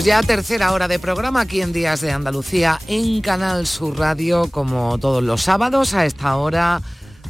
Ya, tercera hora de programa aquí en Días de Andalucía en Canal Sur Radio, como todos los sábados a esta hora.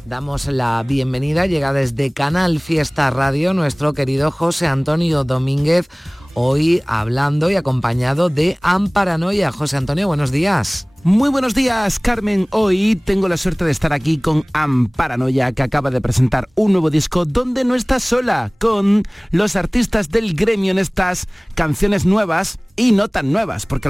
Damos la bienvenida, llega desde Canal Fiesta Radio nuestro querido José Antonio Domínguez, hoy hablando y acompañado de Amparanoia. José Antonio, buenos días. Muy buenos días, Carmen. Hoy tengo la suerte de estar aquí con Amparanoia, que acaba de presentar un nuevo disco donde no está sola, con los artistas del gremio en estas canciones nuevas y no tan nuevas, porque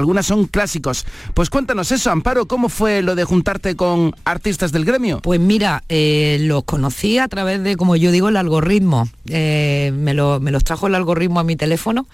algunas son clásicos. Pues cuéntanos eso, Amparo, ¿cómo fue lo de juntarte con artistas del gremio? Pues mira, eh, los conocí a través de, como yo digo, el algoritmo. Eh, me, lo- me los trajo el algoritmo a mi teléfono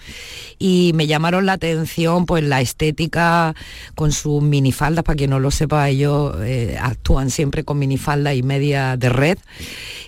y me llamaron la atención pues la estética con sus minifaldas, para quien no lo sepa, ellos eh, actúan siempre con minifalda y media de red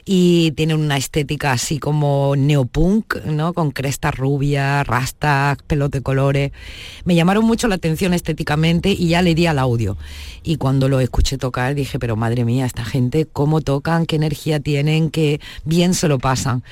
y tienen una estética así como neopunk, ¿no? Con crestas rubias, rastas, pelos de colores. Me llamaron mucho la atención estéticamente y ya le di al audio. Y cuando lo escuché tocar dije, pero madre mía, esta gente, cómo tocan, qué energía tienen, qué bien se lo pasan.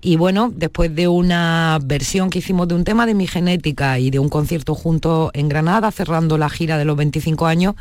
Y bueno, después de una versión que hicimos de un tema de mi genética y de un concierto juntos en Granada, cerrando la gira de los 25 años,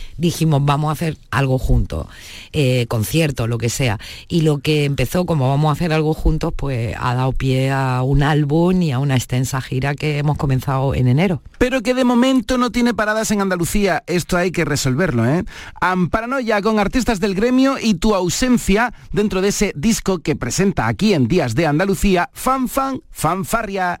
dijimos, vamos a hacer algo juntos, eh, concierto, lo que sea. Y lo que empezó como vamos a hacer algo juntos, pues ha dado pie a un álbum y a una extensa gira que hemos comenzado en enero. Pero que de momento no tiene paradas en Andalucía. Esto hay que resolverlo, ¿eh? Amparanoia con artistas del gremio y tu ausencia dentro de ese disco que presenta aquí en Días de Andalucía, Fan Fan Fanfarria.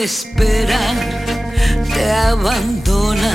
Tanto esperar te abandona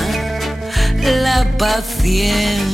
la paciencia.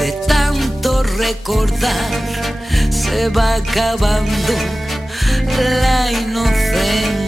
De tanto recordar se va acabando la inocencia.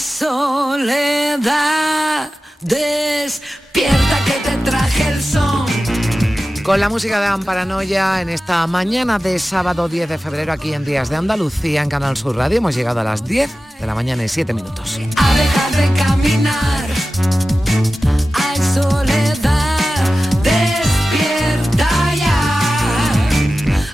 Soledad, despierta que te traje el son. Con la música de Amparanoia en esta mañana de sábado 10 de febrero aquí en Días de Andalucía en Canal Sur Radio hemos llegado a las 10 de la mañana y 7 minutos. a dejar de caminar.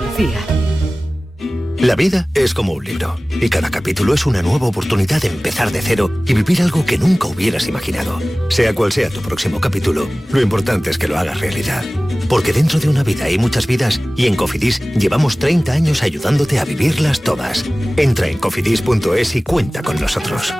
Andalucía. La vida es como un libro y cada capítulo es una nueva oportunidad de empezar de cero y vivir algo que nunca hubieras imaginado. Sea cual sea tu próximo capítulo, lo importante es que lo hagas realidad. Porque dentro de una vida hay muchas vidas y en Cofidis llevamos 30 años ayudándote a vivirlas todas. Entra en cofidis.es y cuenta con nosotros.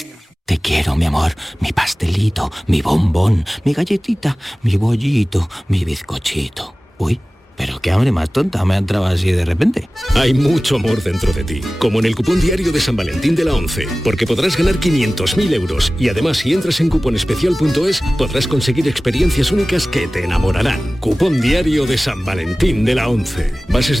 Te quiero, mi amor, mi pastelito, mi bombón, mi galletita, mi bollito, mi bizcochito. Uy, pero qué hambre más tonta me ha entrado así de repente. Hay mucho amor dentro de ti, como en el cupón diario de San Valentín de la 11, porque podrás ganar 500.000 euros y además si entras en cuponespecial.es podrás conseguir experiencias únicas que te enamorarán. Cupón diario de San Valentín de la 11. Bases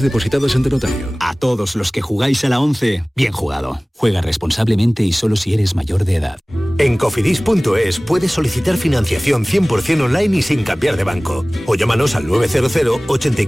depositadas ante notario. A todos los que jugáis a la 11, bien jugado. Juega responsablemente y solo si eres mayor de edad. En cofidis.es puedes solicitar financiación 100% online y sin cambiar de banco. O llámanos al 900 84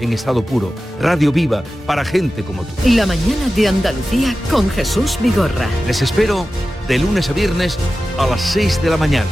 en estado puro, radio viva para gente como tú. La mañana de Andalucía con Jesús Vigorra. Les espero de lunes a viernes a las 6 de la mañana.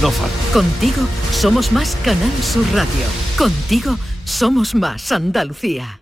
No falta. Contigo somos más Canal Sur Radio. Contigo somos más Andalucía.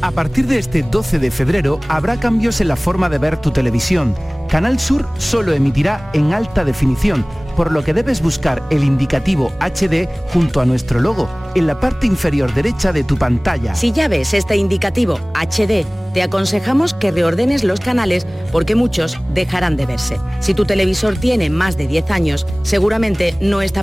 A partir de este 12 de febrero habrá cambios en la forma de ver tu televisión. Canal Sur solo emitirá en alta definición, por lo que debes buscar el indicativo HD junto a nuestro logo en la parte inferior derecha de tu pantalla. Si ya ves este indicativo HD, te aconsejamos que reordenes los canales porque muchos dejarán de verse. Si tu televisor tiene más de 10 años, seguramente no está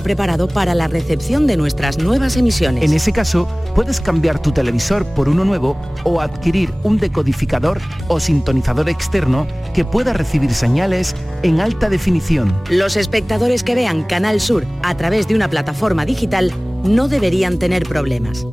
preparado para la recepción de nuestras nuevas emisiones. En ese caso, puedes cambiar tu televisor por uno nuevo o adquirir un decodificador o sintonizador externo que pueda recibir señales en alta definición. Los espectadores que vean Canal Sur a través de una plataforma digital no deberían tener problemas.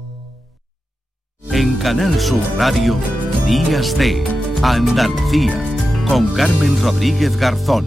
En Canal Sur Radio, Días de Andalucía, con Carmen Rodríguez Garzón.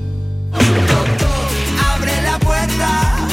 Abre la puerta,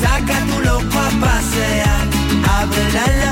saca tu loco a pasear. Abre la,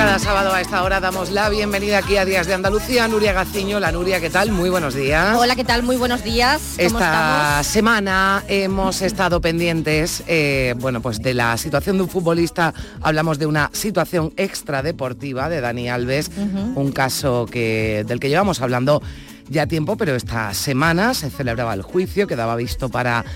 cada sábado a esta hora damos la bienvenida aquí a Días de Andalucía, Nuria Gaciño. La Nuria, ¿qué tal? Muy buenos días. Hola, ¿qué tal? Muy buenos días. ¿Cómo Esta estamos? semana hemos estado pendientes, eh, bueno, pues de la situación de un futbolista. Hablamos de una situación extradeportiva de Dani Alves, un caso que, del que llevamos hablando ya tiempo, pero esta semana se celebraba el juicio, quedaba visto para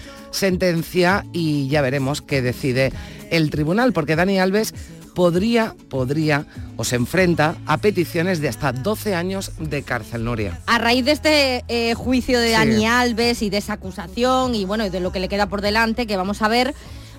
sentencia y ya veremos qué decide el tribunal, porque Dani Alves podría, podría o se enfrenta a peticiones de hasta 12 años de cárcel, Nuria. A raíz de este eh, juicio de Sí. Dani Alves y de esa acusación y bueno, y de lo que le queda por delante, que vamos a ver.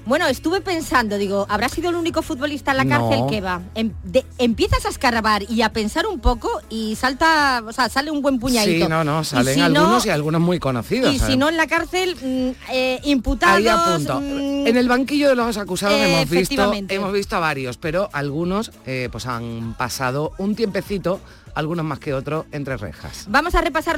Bueno, estuve pensando, digo, ¿habrá sido el único futbolista en la No. cárcel que va? Em- de- empiezas a escarbar y a pensar un poco y salta, o sea, sale un buen puñadito. Sí, no, no, Y salen si no- algunos y algunos muy conocidos. Y si ¿sabes? no en la cárcel, mm, eh, imputados. Ahí mm, En el banquillo de los acusados hemos visto, hemos visto a varios, pero algunos eh, pues han pasado un tiempecito, algunos más que otros, entre rejas. Vamos a repasar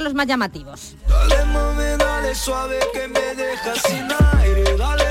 los más llamativos. Dale mami, dale suave que me dejas sin aire. Dale mami, dale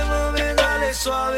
suave.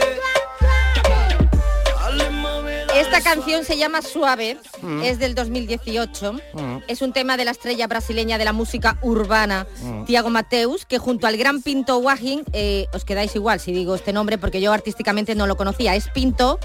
Esta canción se llama Suave, Mm. es del 2018. Mm. Es un tema de la estrella brasileña de la música urbana, Mm. Tiago Mateus, que junto al gran Pinto Wagin, eh, os quedáis igual si digo este nombre porque yo artísticamente no lo conocía, es Pinto,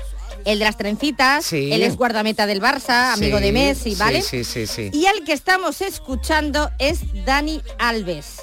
el de las trencitas, Sí. él es guardameta del Barça, amigo Sí, de Messi, ¿vale? Sí, sí, sí. sí. Y al que estamos escuchando es Dani Alves.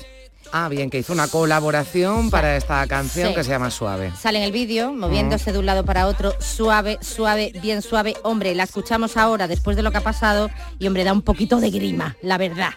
Ah, bien, que hizo una colaboración para esta canción Sí. que se llama Suave. Sale en el vídeo, moviéndose de un lado para otro, suave, suave, bien suave. Hombre, la escuchamos ahora después de lo que ha pasado y hombre, da un poquito de grima, la verdad.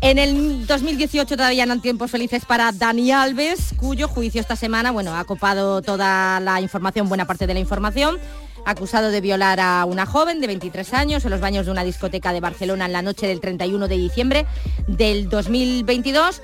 En el 2018 todavía no han tiempos felices para Dani Alves, cuyo juicio esta semana, bueno, ha copado toda la información, buena parte de la información, acusado de violar a una joven de 23 años en los baños de una discoteca de Barcelona en la noche del 31 de diciembre del 2022.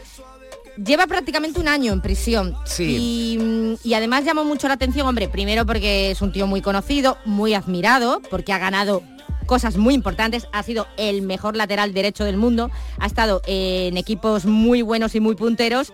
Lleva prácticamente un año en prisión. Sí. Y, y además llamó mucho la atención, hombre, primero porque es un tío muy conocido, muy admirado, porque ha ganado cosas muy importantes, ha sido el mejor lateral derecho del mundo, ha estado en equipos muy buenos y muy punteros.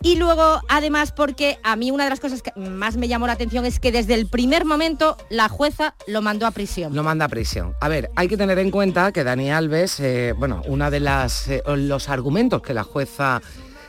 Y luego, además, porque a mí una de las cosas que más me llamó la atención es que desde el primer momento la jueza lo mandó a prisión. Lo manda a prisión. A ver, hay que tener en cuenta que Dani Alves, eh, bueno, una de las eh, los argumentos que la jueza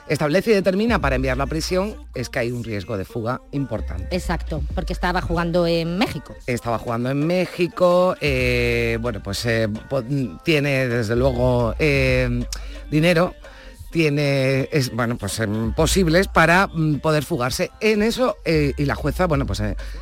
establece y determina para enviarlo a prisión es que hay un riesgo de fuga importante. Exacto, porque estaba jugando en México. Estaba jugando en México, eh, bueno, pues eh, tiene desde luego eh, dinero, tiene, es, bueno, pues em, posibles para mm, poder fugarse. En eso, y la jueza, bueno, pues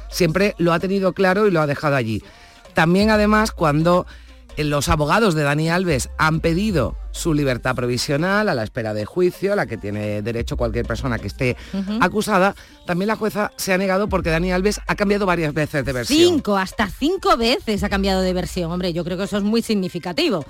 siempre lo ha tenido claro y lo ha dejado allí. También además cuando Los abogados de Dani Alves han pedido su libertad provisional a la espera de juicio, a la que tiene derecho cualquier persona que esté acusada. También la jueza se ha negado porque Dani Alves ha cambiado varias veces de versión. Cinco, hasta cinco veces ha cambiado de versión. Hombre, yo creo que eso es muy significativo.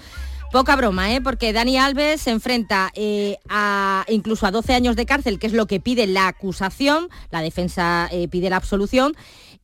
Poca broma, ¿eh? porque Dani Alves se enfrenta eh, a incluso a 12 años de cárcel, que es lo que pide la acusación, la defensa eh, pide la absolución,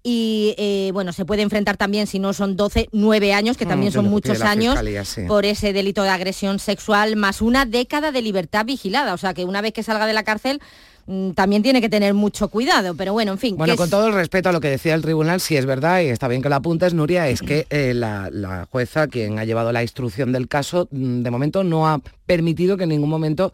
y eh, bueno, se puede enfrentar también, si no son 12, 9 años, que Mm, también que son muchos años, Fiscalía, sí. por ese delito de agresión sexual, más una década de libertad vigilada. O sea que una vez que salga de la cárcel, mm, también tiene que tener mucho cuidado. Pero bueno, en fin. Bueno, con es- todo el respeto a lo que decía el tribunal, si es verdad, y está bien que lo apuntes, Nuria, es que eh, la, la jueza, quien ha llevado la instrucción del caso, mm, de momento no ha permitido que en ningún momento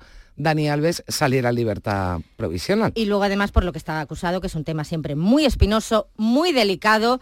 Dani Alves saliera en libertad provisional. y luego además por lo que está acusado, que es un tema siempre muy espinoso, muy delicado.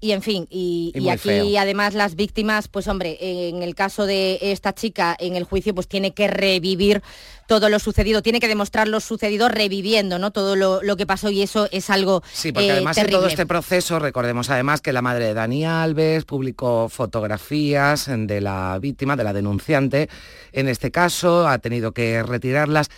Y en fin, y, Y y muy aquí feo. además las víctimas, pues hombre, en el caso de esta chica en el juicio, pues tiene que revivir todo lo sucedido, tiene que demostrar lo sucedido reviviendo, ¿no? Todo lo, lo que pasó y eso es algo Sí, porque eh, además de terrible. todo este proceso, recordemos además que la madre de Dani Alves publicó fotografías de la víctima, de la denunciante, en este caso, ha tenido que retirarlas.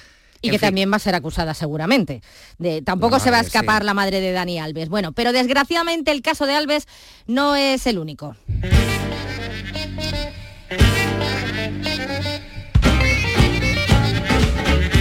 Y En que fin, también va a ser acusada seguramente. De, tampoco se va a sí. escapar la madre de Dani Alves. Bueno, pero desgraciadamente el caso de Alves no es el único.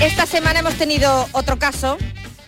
Esta semana hemos tenido otro caso,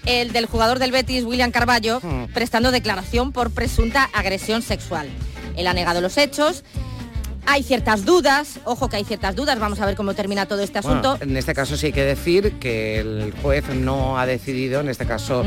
el del jugador del Betis, William Carballo, Hmm. prestando declaración por presunta agresión sexual. Él ha negado los hechos. Hay ciertas dudas, ojo que hay ciertas dudas, vamos a ver cómo termina todo este Bueno, asunto. en este caso sí hay que decir que el juez no ha decidido, en este caso,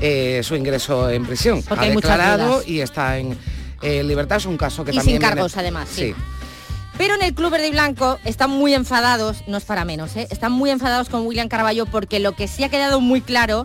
eh, su ingreso en prisión. Porque ha hay muchas declarado dudas. y está en eh, libertad. Es un caso que Y también sin viene- cargos, además, sí. Sí. Pero en el Club Verde y Blanco están muy enfadados, no es para menos, ¿eh? están muy enfadados con William Carballo porque lo que sí ha quedado muy claro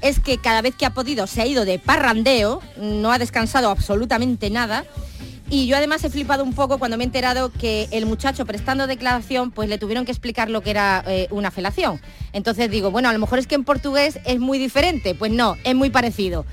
es que cada vez que ha podido se ha ido de parrandeo, no ha descansado absolutamente nada. Y yo además he flipado un poco cuando me he enterado que el muchacho prestando declaración, pues le tuvieron que explicar lo que era eh, una felación. Entonces digo, bueno, a lo mejor es que en portugués es muy diferente. Pues no, es muy parecido.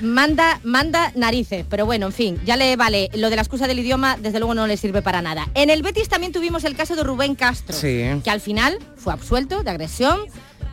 Manda, manda narices, pero bueno, en fin, ya le vale. Lo de la excusa del idioma, desde luego no le sirve para nada. En el Betis también tuvimos el caso de Rubén Castro, Sí. que al final fue absuelto de agresión.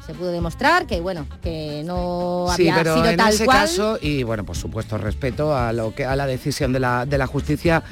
Se pudo demostrar que bueno, que no Sí, había pero sido en tal ese cual. caso, y bueno, por supuesto, respeto a lo que a la decisión de la, de la justicia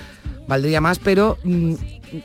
valdría más, pero mm,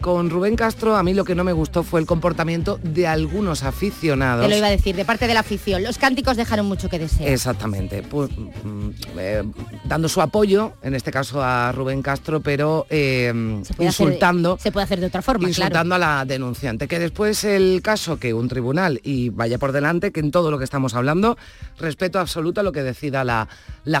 con Rubén Castro a mí lo que no me gustó fue el comportamiento de algunos aficionados. Te lo iba a decir, de parte de la afición. Los cánticos dejaron mucho que desear. Exactamente, pues, mm, eh, dando su apoyo, en este caso a Rubén Castro, pero eh, hacer- insultando, se puede hacer de otra forma, insultando a la denunciante. Que después el caso que un tribunal, y vaya por delante, que en todo lo que estamos hablando, respeto absoluto a lo que decida la, la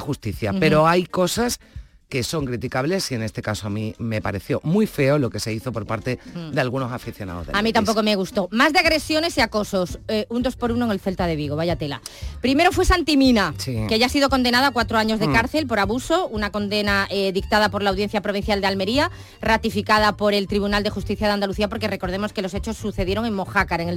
justicia. Pero hay cosas que son criticables y en este caso a mí me pareció muy feo lo que se hizo por parte Mm. de algunos aficionados. del A mí Betis. tampoco me gustó. Más de agresiones y acosos. Eh, un 2 por 1 en el Celta de Vigo, vaya tela. Primero fue Santimina, Sí. que ya ha sido condenada a cuatro años de Mm. cárcel por abuso, una condena eh, dictada por la Audiencia Provincial de Almería, ratificada por el Tribunal de Justicia de Andalucía, porque recordemos que los hechos sucedieron en Mojácar en el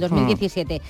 2017.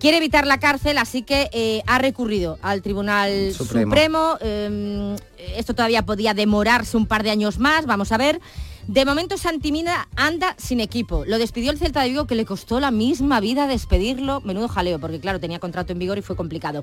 Quiere evitar la cárcel, así que eh, ha recurrido al Tribunal Supremo. Supremo. Eh, esto todavía podía demorarse un par de años más, vamos a ver. De momento Santimina anda sin equipo. Lo despidió el Celta de Vigo que le costó la misma vida despedirlo. Menudo jaleo, porque claro, tenía contrato en vigor y fue complicado.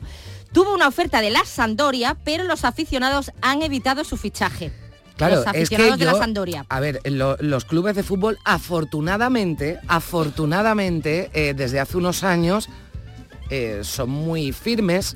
Tuvo una oferta de la Sandoria, pero los aficionados han evitado su fichaje. Claro, los es que aficionados de la Sandoria. A ver, lo- los clubes de fútbol, afortunadamente, afortunadamente, eh, desde hace unos años, eh, son muy firmes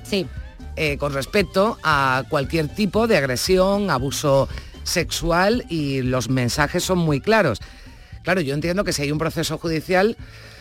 eh, con respecto a cualquier tipo de agresión, abuso sexual y los mensajes son muy claros. Claro, yo entiendo que si hay un proceso judicial,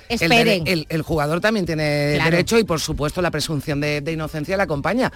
el, el- el jugador también tiene Claro. derecho y por supuesto la presunción de, de inocencia la acompaña.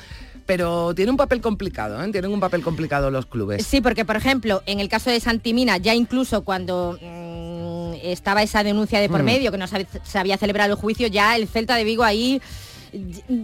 Pero tiene un papel complicado, ¿eh? tienen un papel complicado los clubes. Sí, porque por ejemplo, en el caso de Santimina, ya incluso cuando mm, estaba esa denuncia de por Mm. medio, que no se, había celebrado el juicio, ya el Celta de Vigo ahí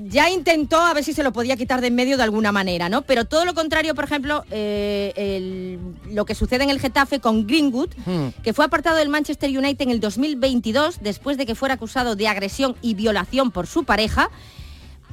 ya intentó a ver si se lo podía quitar de en medio de alguna manera, ¿no? Pero todo lo contrario, por ejemplo, eh, el- lo que sucede en el Getafe con Greenwood, Mm. que fue apartado del Manchester United en el 2022 después de que fuera acusado de agresión y violación por su pareja.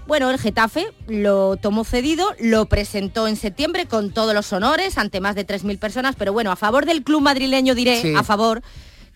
Bueno, el Getafe lo tomó cedido, lo presentó en septiembre con todos los honores ante más de 3.000 personas, pero bueno, a favor del club madrileño diré, Sí. a favor,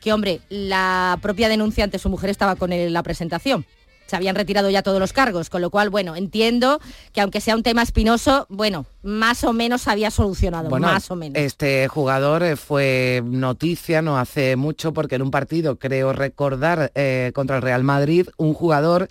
que hombre, la propia denunciante, su mujer, estaba con él en la presentación. Se habían retirado ya todos los cargos, con lo cual, bueno, entiendo que aunque sea un tema espinoso, bueno, más o menos se había solucionado, Bueno, más o menos. Este jugador eh, fue noticia no hace mucho porque en un partido, creo recordar, eh, contra el Real Madrid, un jugador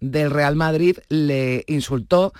del Real Madrid le insultó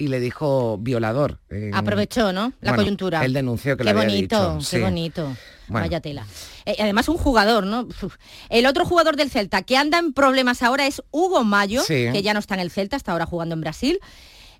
y le dijo violador. Eh, Aprovechó, ¿no? La bueno, coyuntura. Él denunció que qué lo había bonito, dicho. qué sí. bonito. Bueno. Vaya tela. Eh, además un jugador, ¿no? Uf. El otro jugador del Celta que anda en problemas ahora es Hugo Mayo, Sí. que ya no está en el Celta, está ahora jugando en Brasil.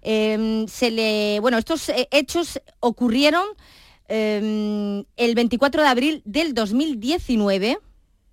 Eh, se le, bueno, estos eh, hechos ocurrieron eh, el 24 de abril del 2019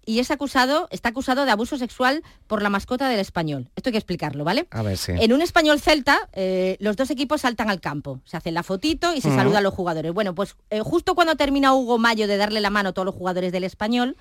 y es acusado, está acusado de abuso sexual por la mascota del español. Esto hay que explicarlo, ¿vale? A ver si. En un español celta, eh, los dos equipos saltan al campo, se hacen la fotito y se saludan los jugadores. Bueno, pues eh, justo cuando termina Hugo Mayo de darle la mano a todos los jugadores del español,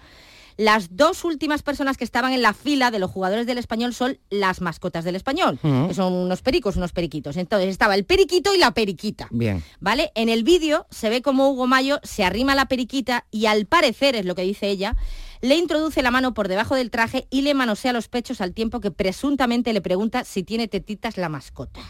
las dos últimas personas que estaban en la fila de los jugadores del español son las mascotas del español, que son unos pericos, unos periquitos. Entonces estaba el periquito y la periquita. Bien. ¿Vale? En el vídeo se ve como Hugo Mayo se arrima a la periquita y al parecer, es lo que dice ella, le introduce la mano por debajo del traje y le manosea los pechos al tiempo que presuntamente le pregunta si tiene tetitas la mascota.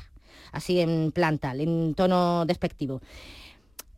Así en planta, en tono despectivo.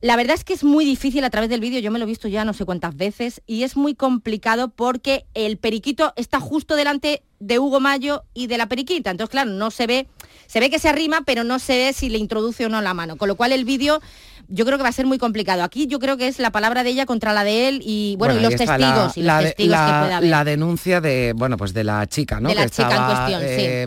La verdad es que es muy difícil a través del vídeo, yo me lo he visto ya no sé cuántas veces, y es muy complicado porque el periquito está justo delante de Hugo Mayo y de la periquita. Entonces, claro, no se ve, se ve que se arrima, pero no se ve si le introduce o no la mano. Con lo cual el vídeo yo creo que va a ser muy complicado. Aquí yo creo que es la palabra de ella contra la de él y bueno, y los testigos, y los la testigos que la- pueda haber. la denuncia de, bueno, pues de la chica, ¿no? De la que chica en cuestión, sí. eh,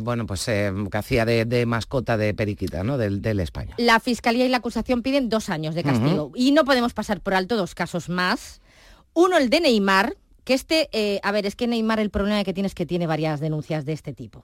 Bueno, pues eh, que hacía de, de mascota de periquita, ¿no? Del, del español. La fiscalía y la acusación piden dos años de castigo. Y no podemos pasar por alto dos casos más. Uno, el de Neymar, que este, eh, a ver, es que Neymar el problema que tiene es que tiene varias denuncias de este tipo.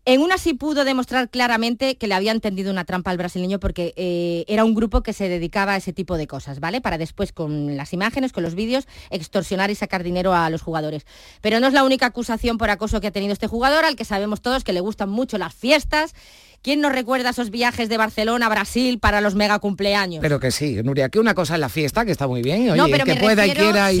En una sí pudo demostrar claramente que le habían tendido una trampa al brasileño porque eh, era un grupo que se dedicaba a ese tipo de cosas, ¿vale? Para después con las imágenes, con los vídeos, extorsionar y sacar dinero a los jugadores. Pero no es la única acusación por acoso que ha tenido este jugador, al que sabemos todos que le gustan mucho las fiestas. ¿Quién nos recuerda esos viajes de Barcelona a Brasil para los mega cumpleaños? Pero que sí, Nuria, que una cosa es la fiesta, que está muy bien, oye, no, pero que pueda y quiera y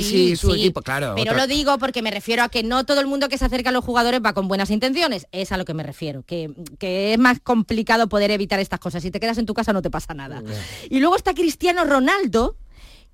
sí, su sí, equipo, claro. Pero otra- lo digo porque me refiero a que no todo el mundo que se acerca a los jugadores va con buenas intenciones. Es a lo que me refiero, que, que es más complicado poder evitar estas cosas. Si te quedas en tu casa no te pasa nada. Y luego está Cristiano Ronaldo,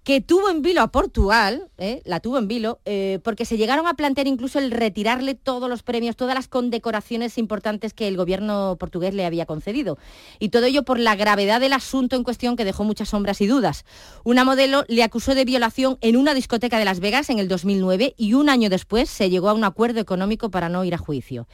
que tuvo en vilo a Portugal, ¿eh? la tuvo en vilo, eh, porque se llegaron a plantear incluso el retirarle todos los premios, todas las condecoraciones importantes que el gobierno portugués le había concedido. Y todo ello por la gravedad del asunto en cuestión que dejó muchas sombras y dudas. Una modelo le acusó de violación en una discoteca de Las Vegas en el 2009 y un año después se llegó a un acuerdo económico para no ir a juicio.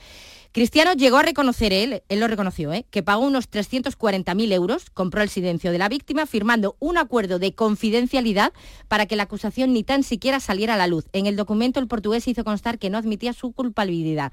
Cristiano llegó a reconocer él, él lo reconoció, ¿eh? que pagó unos 340.000 euros, compró el silencio de la víctima, firmando un acuerdo de confidencialidad para que la acusación ni tan siquiera saliera a la luz. En el documento el portugués hizo constar que no admitía su culpabilidad.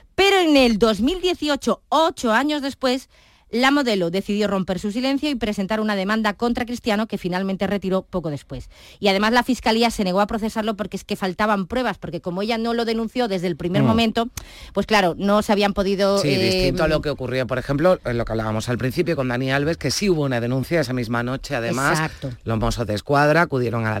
Pero en el 2018, ocho años después, la modelo decidió romper su silencio y presentar una demanda contra Cristiano que finalmente retiró poco después. Y además la fiscalía se negó a procesarlo porque es que faltaban pruebas, porque como ella no lo denunció desde el primer Mm. momento, pues claro, no se habían podido... Sí, eh, distinto a lo que ocurrió, por ejemplo, en lo que hablábamos al principio con Dani Alves, que sí hubo una denuncia esa misma noche, además. Exacto. Los mozos de escuadra acudieron a la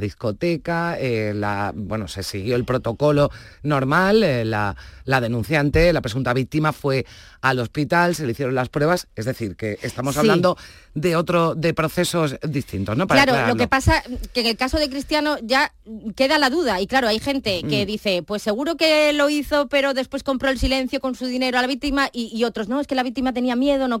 discoteca, eh, la, bueno, se siguió el protocolo normal, eh, la, la denunciante, la presunta víctima, fue al hospital, se le hicieron las pruebas, es decir, que estamos Sí. hablando de otro, de procesos distintos, ¿no? Para Claro, lo que pasa que en el caso de Cristiano ya queda la duda y claro, hay gente que Mm. dice, pues seguro que lo hizo, pero después compró el silencio con su dinero a la víctima y, y otros, no, es que la víctima tenía miedo, no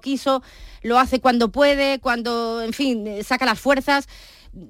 quiso, lo hace cuando puede, cuando, en fin, eh, saca las fuerzas.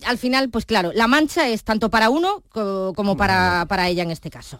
Al final, pues claro, la mancha es tanto para uno co- como para, para ella en este caso.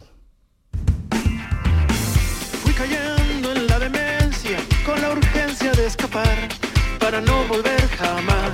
Escapar para no volver jamás.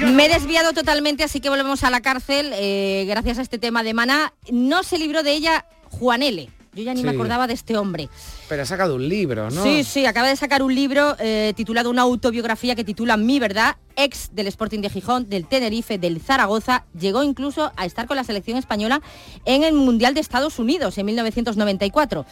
Me he desviado totalmente, así que volvemos a la cárcel eh, gracias a este tema de Maná. No se libró de ella Juan L. Yo ya ni me acordaba de este hombre. Pero ha sacado un libro, ¿no? Sí, sí, acaba de sacar un libro eh, titulado una autobiografía que titula Mi Verdad, ex del Sporting de Gijón, del Tenerife, del Zaragoza, llegó incluso a estar con la selección española en el Mundial de Estados Unidos en 1994.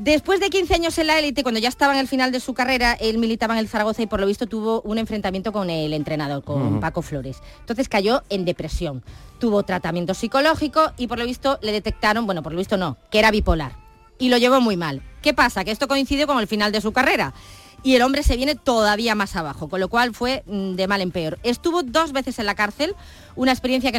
Después de 15 años en la élite, cuando ya estaba en el final de su carrera, él militaba en el Zaragoza y por lo visto tuvo un enfrentamiento con el entrenador, con. Paco Flores. Entonces cayó en depresión. Tuvo tratamiento psicológico y por lo visto le detectaron, bueno, por lo visto no, que era bipolar. Y lo llevó muy mal. ¿Qué pasa? Que esto coincidió con el final de su carrera. Y el hombre se viene todavía más abajo, con lo cual fue mm, de mal en peor. Estuvo dos veces en la cárcel, una experiencia que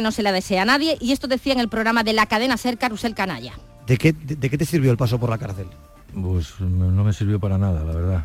no se la desea a nadie, y esto decía en el programa de la cadena Ser Carusel Canalla. ¿De qué, de, de qué te sirvió el paso por la cárcel? Pues no me sirvió para nada, la verdad.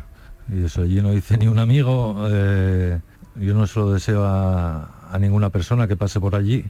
Y eso allí no hice ni un amigo. eh, yo no se lo deseo a, a ninguna persona que pase por allí,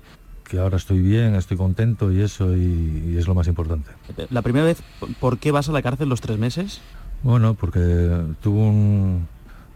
que ahora estoy bien, estoy contento y eso, y, y es lo más importante. La primera vez, ¿por qué vas a la cárcel los tres meses? Bueno, porque tuvo un...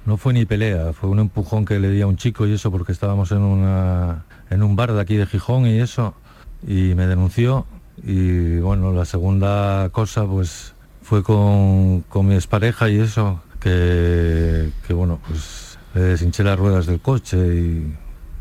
No fue ni pelea, fue un empujón que le di a un chico y eso porque estábamos en, una, en un bar de aquí de Gijón y eso, y me denunció. Y bueno, la segunda cosa pues fue con, con mi expareja y eso, que, que bueno, pues le deshinché las ruedas del coche y,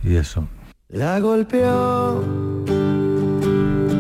y eso. La golpeó.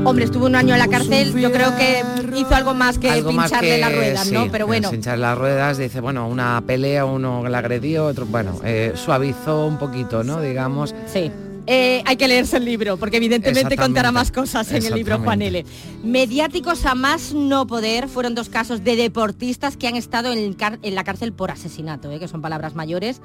Hombre, estuvo un año en la cárcel, yo creo que hizo algo más que Algo más pincharle que- las ruedas, sí, ¿no? Pero bueno, Hinchar las ruedas, dice, bueno, una pelea, uno le agredió, otro, bueno, eh, suavizó un poquito, ¿no? Digamos. Sí. Eh, hay que leerse el libro, porque evidentemente contará más cosas en el libro Juan L. Mediáticos a más no poder fueron dos casos de deportistas que han estado en, la cárcel por asesinato, eh, que son palabras mayores.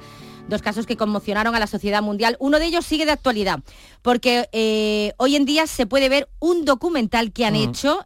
Dos casos que conmocionaron a la sociedad mundial. Uno de ellos sigue de actualidad, porque eh, hoy en día se puede ver un documental que han Mm. hecho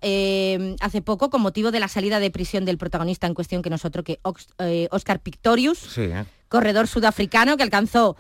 hace poco con motivo de la salida de prisión del protagonista en cuestión, que no es otro que Ox- Oscar Pictorius Sí, corredor sudafricano que alcanzó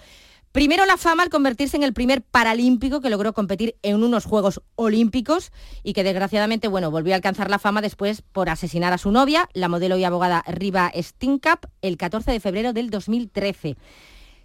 primero la fama al convertirse en el primer paralímpico que logró competir en unos Juegos Olímpicos y que desgraciadamente bueno, volvió a alcanzar la fama después por asesinar a su novia, la modelo y abogada Riva Stinkap, el 14 de febrero del 2013.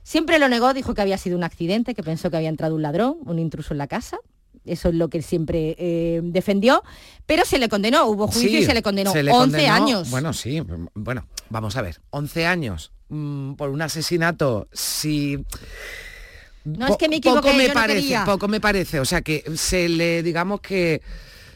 Siempre lo negó, dijo que había sido un accidente, que pensó que había entrado un ladrón, un intruso en la casa. Eso es lo que siempre eh, defendió, pero se le condenó, hubo juicio Sí, y se le condenó se le 11 condenó- años. Bueno, sí, bueno, vamos a ver, 11 años mm, por un asesinato, si... No, es que me equivoqué, poco me yo no parece, quería. poco me parece, o sea que se le, digamos que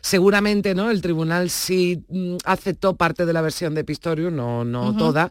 seguramente, ¿no? El tribunal sí mm, aceptó parte de la versión de Pistorius, no, no toda,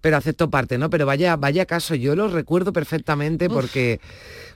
pero aceptó parte, ¿no? Pero vaya, vaya caso, yo lo recuerdo perfectamente Uf. porque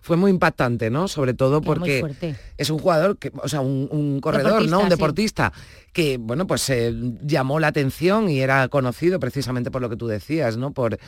fue muy impactante, ¿no? Sobre todo porque es un jugador, que, o sea, un, un corredor, Deportista, ¿no? Un sí. deportista que, bueno, pues eh, llamó la atención y era conocido precisamente por lo que tú decías, ¿no? Por,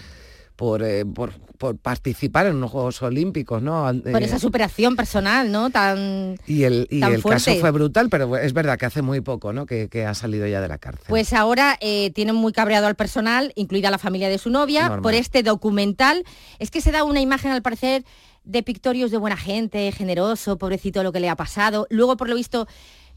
por, eh, por, por participar en unos Juegos Olímpicos, ¿no? Por Eh, esa superación personal, ¿no? Tan... y el, y tan el caso fue brutal, pero es verdad que hace muy poco, ¿no? Que, que ha salido ya de la cárcel. Pues ahora eh, tienen muy cabreado al personal, incluida la familia de su novia, Normal. por este documental. Es que se da una imagen, al parecer, de Pictorius de buena gente, generoso, pobrecito lo que le ha pasado. Luego, por lo visto,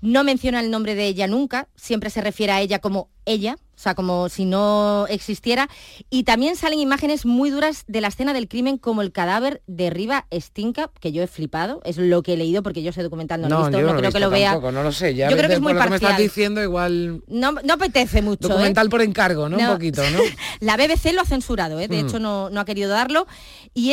no menciona el nombre de ella nunca, siempre se refiere a ella como ella, o sea, como si no existiera. Y también salen imágenes muy duras de la escena del crimen, como el cadáver de Riva Stinka, que yo he flipado, es lo que he leído porque yo ese documental no, lo he visto, yo no, creo que lo vea. tampoco, no lo sé. Ya Yo creo que es muy lo que me estás parcial. diciendo, igual No, no apetece mucho. ¿eh? documental por encargo, ¿no? No. Un poquito, ¿no? La BBC lo ha censurado, ¿eh? de Mm. hecho no, no ha querido darlo. Y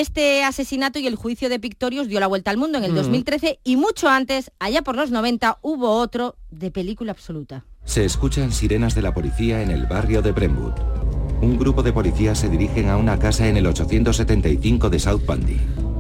este asesinato y el juicio de Pictorius dio la vuelta al mundo en el Mm. 2013 y mucho antes, allá por los 90, hubo otro de película absoluta. Se escuchan sirenas de la policía en el barrio de Brentwood. Un grupo de policías se dirigen a una casa en el 875 de South Bundy.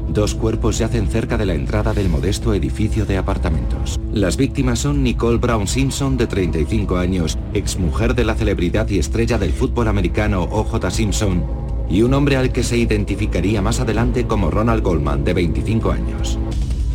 Dos cuerpos yacen cerca de la entrada del modesto edificio de apartamentos. Las víctimas son Nicole Brown Simpson, de 35 años, exmujer de la celebridad y estrella del fútbol americano O.J. Simpson, y un hombre al que se identificaría más adelante como Ronald Goldman, de 25 años.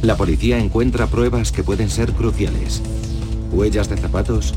La policía encuentra pruebas que pueden ser cruciales. Huellas de zapatos,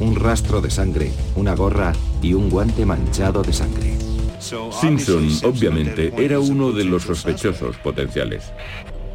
un rastro de sangre, una gorra y un guante manchado de sangre. Simpson, obviamente, era uno de los sospechosos potenciales.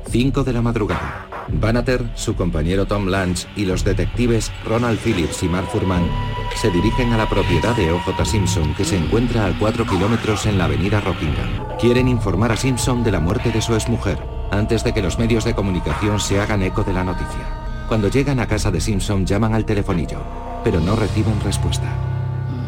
5 de la madrugada. Bannater, su compañero Tom Lance y los detectives Ronald Phillips y Mark Furman se dirigen a la propiedad de OJ Simpson que se encuentra a 4 kilómetros en la avenida Rockingham. Quieren informar a Simpson de la muerte de su exmujer antes de que los medios de comunicación se hagan eco de la noticia. Cuando llegan a casa de Simpson llaman al telefonillo, pero no reciben respuesta.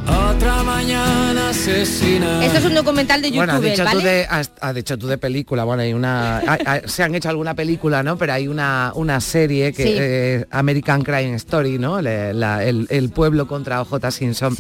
Otra mañana asesina. Esto es un documental de Bueno, has YouTube, dicho, tú ¿vale? de, has, has dicho tú de película, bueno, hay una... hay- hay- se han hecho alguna película, ¿no? Pero hay una, una serie que... Sí. eh, American Crime Story, ¿no? Le- la- el, el pueblo contra OJ Simpson.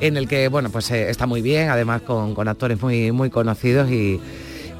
En el que, bueno, pues eh, está muy bien, además con, con actores muy, muy conocidos y,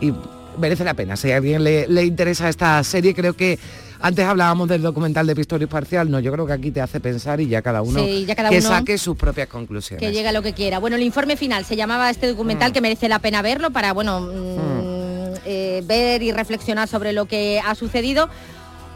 y merece la pena. Si a alguien le, le interesa esta serie, creo que... Antes hablábamos del documental de Pistorio Parcial, no, yo creo que aquí te hace pensar y ya cada uno, Sí, ya cada que uno- saque sus propias conclusiones. que llega lo que quiera. Bueno, el informe final se llamaba este Mm. documental que merece la pena verlo para, bueno, mm, eh, ver y reflexionar sobre lo que ha sucedido.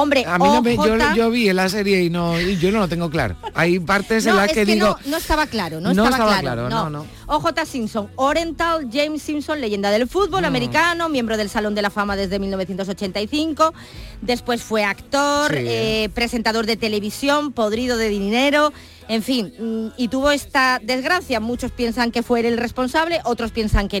Hombre, A mí no me- yo, yo vi la serie y no y yo no lo tengo claro. Hay partes en las que, que digo, no, no estaba claro, no, estaba, estaba claro. claro, no. OJ Simpson, Oriental James Simpson, leyenda del fútbol americano, miembro del Salón de la Fama desde 1985. Después fue actor, Sí. eh, presentador de televisión, podrido de dinero. En fin, mm, y tuvo esta desgracia. Muchos piensan que fue él el responsable, otros piensan que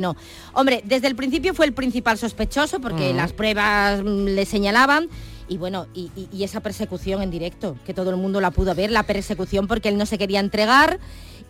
no. Hombre, desde el principio fue el principal sospechoso porque Mm. las pruebas mm, le señalaban. Y bueno, y, y- y esa persecución en directo, que todo el mundo la pudo ver, la persecución porque él no se quería entregar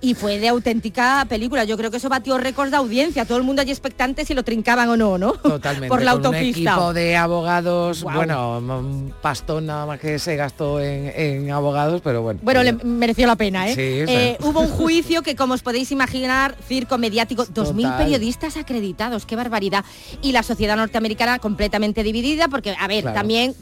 y fue de auténtica película. Yo creo que eso batió récords de audiencia. Todo el mundo allí expectante si lo trincaban o no, ¿no? totalmente Por la con un autopista. equipo de abogados, Guau. bueno, un pastón nada más que se gastó en, en abogados, pero bueno. Bueno, le mereció la pena, ¿eh? Sí, sí. Eh, Hubo un juicio que, como os podéis imaginar, circo mediático, 2.000 Total. periodistas acreditados, qué barbaridad. Y la sociedad norteamericana completamente dividida, porque, a ver, Claro. también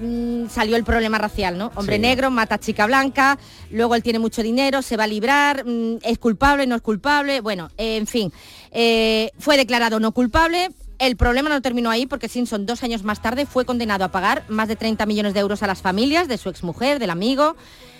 mm, salió el problema racial, ¿no? Hombre Sí. negro mata a chica blanca, luego él tiene mucho dinero, se va a librar, mm, es culpable, no es culpable, bueno, eh, en fin, eh, fue declarado no culpable. El problema no terminó ahí porque Simpson dos años más tarde fue condenado a pagar más de 30 millones de euros a las familias de su exmujer, del amigo,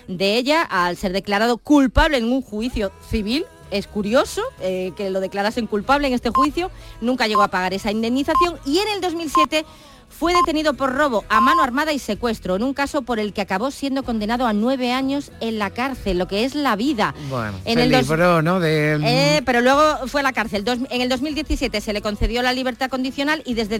de ella, al ser declarado culpable en un juicio civil. Es curioso eh, que lo declarasen culpable en este juicio, nunca llegó a pagar esa indemnización y en el 2007 fue detenido por robo a mano armada y secuestro, en un caso por el que acabó siendo condenado a nueve años en la cárcel, lo que es la vida. Bueno, En se el dos- libró, ¿no? De, Eh, pero luego fue a la cárcel. Dos- en el 2017 se le concedió la libertad condicional y desde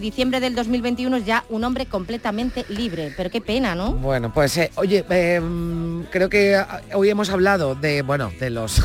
diciembre del 2021 es ya un hombre completamente libre. Pero qué pena, ¿no? Bueno, pues eh, oye, eh, mm, creo que ah, hoy hemos hablado de, bueno, de los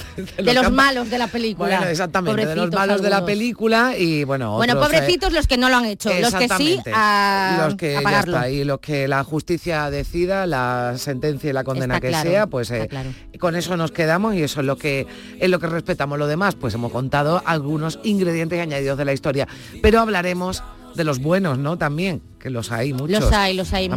De los malos de la película. Bueno, exactamente, de los malos de la película y bueno, Bueno, eh, pobrecitos los que no lo han hecho, los que sí a, los que a ya pagarlo. está, y los que la justicia decida, la sentencia y la condena Está que claro, sea, pues eh, claro. con eso nos quedamos y eso es lo que es lo que respetamos lo demás, pues hemos contado algunos ingredientes añadidos de la historia, pero hablaremos de los buenos, ¿no? También, que los hay muchos. Los hay, los hay La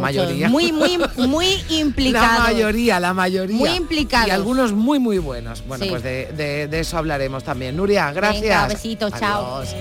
muchos. mayoría. Muy, muy, muy implicados. La mayoría, la mayoría. Muy implicados. Y algunos muy, muy buenos. Bueno, Sí. pues de, de- de eso hablaremos también. Nuria, gracias. Venga, besitos, chao. Adiós.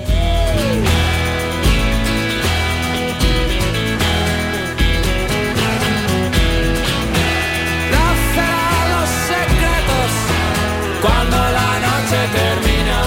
Cuando la noche termina.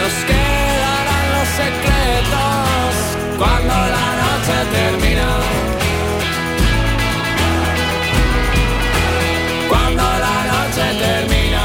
Nos quedarán los secretos cuando la noche termina. Cuando la noche termina.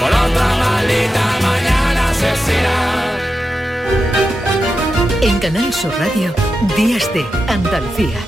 Por otra maldita mañana asesina. En Canal Sur Radio, Días de Andalucía.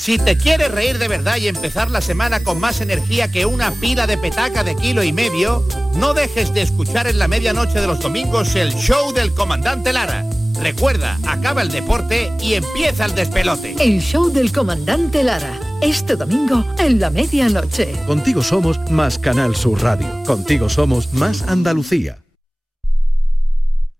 Si te quieres reír de verdad y empezar la semana con más energía que una pila de petaca de kilo y medio, no dejes de escuchar en la medianoche de los domingos el show del comandante Lara. Recuerda, acaba el deporte y empieza el despelote. El show del comandante Lara. Este domingo en la medianoche. Contigo somos más Canal Sur Radio. Contigo somos más Andalucía.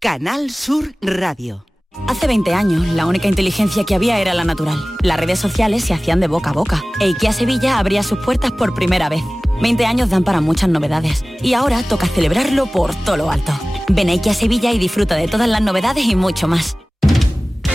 Canal Sur Radio. Hace 20 años, la única inteligencia que había era la natural. Las redes sociales se hacían de boca a boca. E IKEA Sevilla abría sus puertas por primera vez. 20 años dan para muchas novedades. Y ahora toca celebrarlo por todo lo alto. Ven a IKEA Sevilla y disfruta de todas las novedades y mucho más.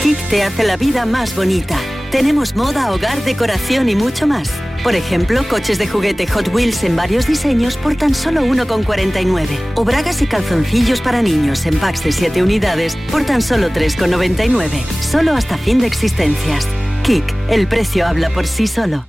Kik te hace la vida más bonita. Tenemos moda, hogar, decoración y mucho más. Por ejemplo, coches de juguete Hot Wheels en varios diseños por tan solo 1,49. O bragas y calzoncillos para niños en packs de 7 unidades por tan solo 3,99. Solo hasta fin de existencias. Kik, el precio habla por sí solo.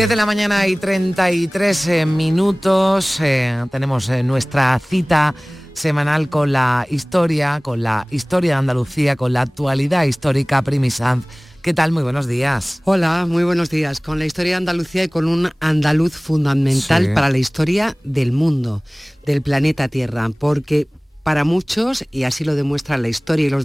Diez de la mañana y 33 eh, minutos. eh, tenemos eh, nuestra cita semanal con la historia, con la historia de Andalucía, con la actualidad histórica Primisanz. ¿Qué tal? Muy buenos días. Hola, muy buenos días. Con la historia de Andalucía y con un andaluz fundamental Sí. para la historia del mundo, del planeta Tierra, porque para muchos, y así lo demuestra la historia y los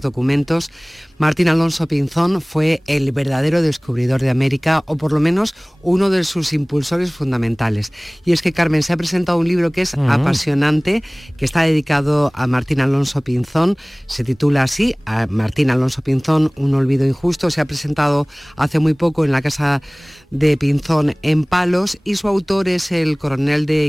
documentos, Martín Alonso Pinzón fue el verdadero descubridor de América, o por lo menos uno de sus impulsores fundamentales. Y es que Carmen se ha presentado un libro que es apasionante, que está dedicado a Martín Alonso Pinzón, se titula así, a Martín Alonso Pinzón, un olvido injusto, se ha presentado hace muy poco en la casa de Pinzón en Palos y su autor es el coronel de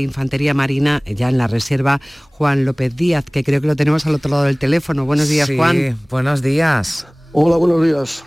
Infantería Marina, ya en la reserva, Juan López Díaz, que creo que lo tenemos al otro lado del teléfono. Buenos días, Sí, Juan. Buenos días. Hola, buenos días.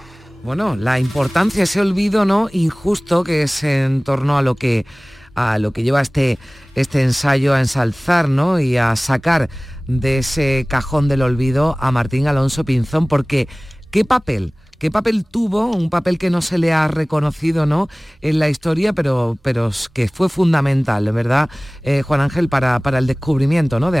Bueno, la importancia, ese olvido no injusto que es en torno a lo que a lo que lleva este, este ensayo a ensalzar ¿no? y a sacar de ese cajón del olvido a Martín Alonso Pinzón, porque ¿qué papel? ¿Qué papel tuvo? Un papel que no se le ha reconocido ¿no? en la historia, pero, pero que fue fundamental, ¿verdad, eh, Juan Ángel, para, para el descubrimiento ¿no? de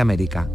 América?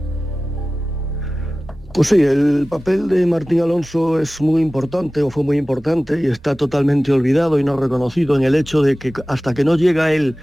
Pues sí, el papel de Martín Alonso es muy importante o fue muy importante y está totalmente olvidado y no reconocido en el hecho de que hasta que no llega él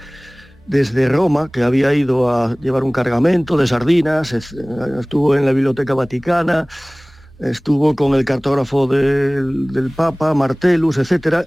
desde Roma, que había ido a llevar un cargamento de sardinas, es- estuvo en la Biblioteca Vaticana, estuvo con el cartógrafo del, Papa, Martellus, etcétera,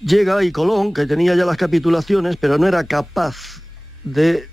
llega y Colón, que tenía ya las capitulaciones, pero no era capaz de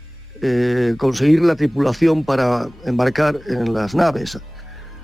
eh, conseguir la tripulación para embarcar en las naves.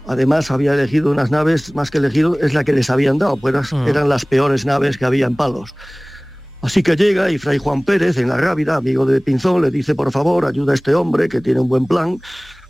Además había elegido unas naves, más que elegido, es la que les habían dado, pues eran- eran las peores naves que había en Palos. Así que llega y Fray Juan Pérez, en la Rábida, amigo de Pinzón, le dice, por favor, ayuda a este hombre que tiene un buen plan,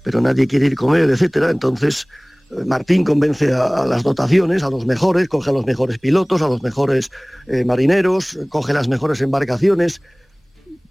pero nadie quiere ir con él, etcétera. Entonces eh, Martín convence a, a las dotaciones, a los mejores, coge a los mejores pilotos, a los mejores eh, marineros, coge las mejores embarcaciones,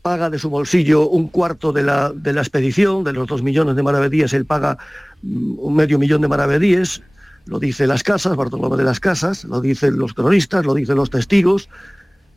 paga de su bolsillo un cuarto de la, de la expedición, de los dos millones de maravedíes, él paga mm, un medio millón de maravedíes, lo dice las casas, Bartolomé de las Casas, lo dicen los cronistas, lo dicen los testigos,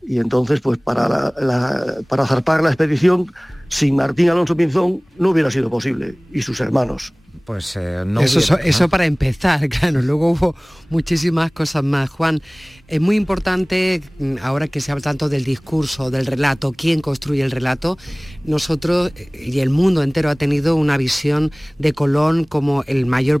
y entonces pues para, la- la- para zarpar la expedición, sin Martín Alonso Pinzón no hubiera sido posible, y sus hermanos. Pues eh, no eso, hubiera, eso ¿no? para empezar, claro. Luego hubo muchísimas cosas más. Juan, es muy importante, mm, ahora que se habla tanto del discurso, del relato, quién construye el relato, nosotros eh, y el mundo entero ha tenido una visión de Colón como el mayor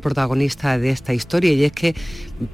protagonista de esta historia y es que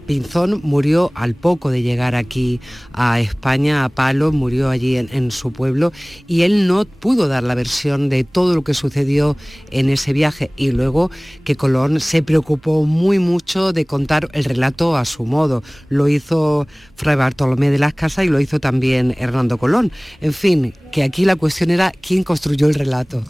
Pinzón murió al poco de llegar aquí a España, a Palos, murió allí en, en su pueblo y él no pudo dar la versión de todo lo que sucedió en ese viaje y luego que Colón se preocupó muy mucho de contar el relato a su modo. Lo hizo Fray Bartolomé de las Casas y lo hizo también Hernando Colón. En fin, que aquí la cuestión era quién construyó el relato.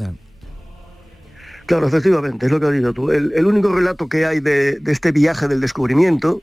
Claro, efectivamente, es lo que has dicho tú. El, el único relato que hay de, de este viaje del descubrimiento,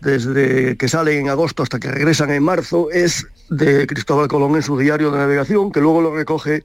desde que sale en agosto hasta que regresan en marzo, es de Cristóbal Colón en su diario de navegación, que luego lo recoge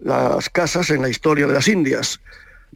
las casas en la historia de las Indias.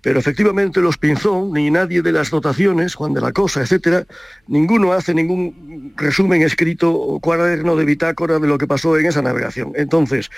Pero efectivamente los Pinzón, ni nadie de las dotaciones, Juan de la Cosa, etcétera, ninguno hace ningún resumen escrito o cuaderno de bitácora de lo que pasó en esa navegación. Entonces,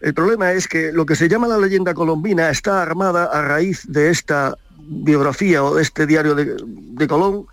el problema es que lo que se llama la leyenda colombina está armada a raíz de esta biografía o de este diario de, de Colón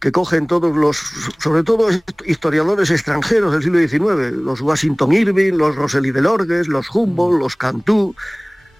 que cogen todos los, sobre todo historiadores extranjeros del siglo XIX, los Washington Irving, los Rosely de Lorgues, los Humboldt, los Cantú,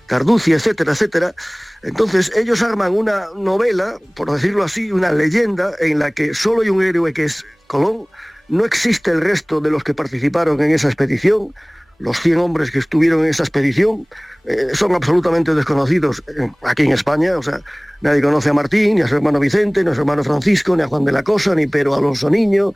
Carducia, etcétera, etcétera. Entonces ellos arman una novela, por decirlo así, una leyenda en la que solo hay un héroe que es Colón, no existe el resto de los que participaron en esa expedición, los 100 hombres que estuvieron en esa expedición eh, son absolutamente desconocidos eh, aquí en España, o sea, nadie conoce a Martín, ni a su hermano Vicente, ni a su hermano Francisco, ni a Juan de la Cosa, ni Pedro Alonso Niño,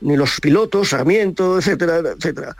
ni los pilotos, Sarmiento, etcétera, etcétera.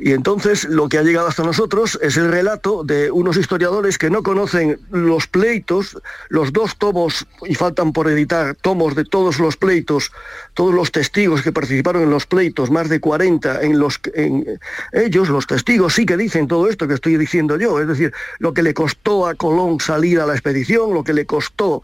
Y entonces lo que ha llegado hasta nosotros es el relato de unos historiadores que no conocen los pleitos, los dos tomos, y faltan por editar tomos de todos los pleitos, todos los testigos que participaron en los pleitos, más de 40, en los en, ellos, los testigos, sí que dicen todo esto que estoy diciendo yo, es decir, lo que le costó a Colón salir a la expedición, lo que le costó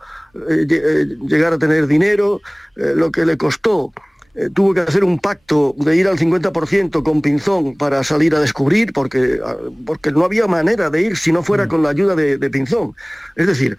eh, eh, llegar a tener dinero, eh, lo que le costó eh, tuvo que hacer un pacto de ir al 50% con Pinzón para salir a descubrir, porque, ah, porque no había manera de ir si no fuera con la ayuda de, de Pinzón. Es decir,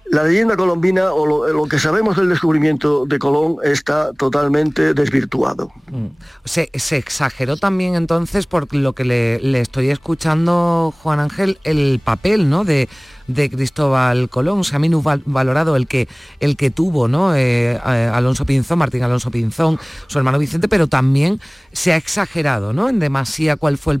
la leyenda colombina o lo, lo, que sabemos del descubrimiento de Colón está totalmente desvirtuado. Mm. Se, se exageró también entonces, por lo que le, le, estoy escuchando, Juan Ángel, el papel ¿no? de, de Cristóbal Colón. Se ha valorado el que, el que tuvo ¿no? Eh, Alonso Pinzón, Martín Alonso Pinzón, su hermano Vicente, pero también se ha exagerado ¿no? en demasía cuál fue el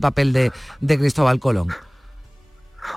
papel de, de Cristóbal Colón.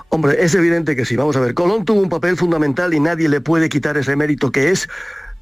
Hombre, es evidente que sí. Vamos a ver, Colón tuvo un papel fundamental y nadie le puede quitar ese mérito que es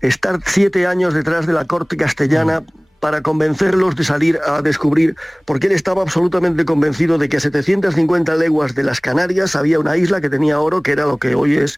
estar siete años detrás de la corte castellana para convencerlos de salir a descubrir, porque él estaba absolutamente convencido de que a 750 leguas de las Canarias había una isla que tenía oro, que era lo que hoy es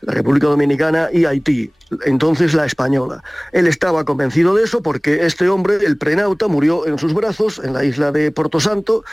la República Dominicana y Haití, entonces la española. Él estaba convencido de eso porque este hombre, el prenauta, murió en sus brazos en la isla de Porto Santo,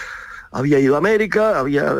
había ido a América, había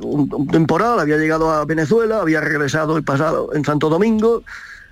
un temporal, había llegado a Venezuela, había regresado y pasado en Santo Domingo,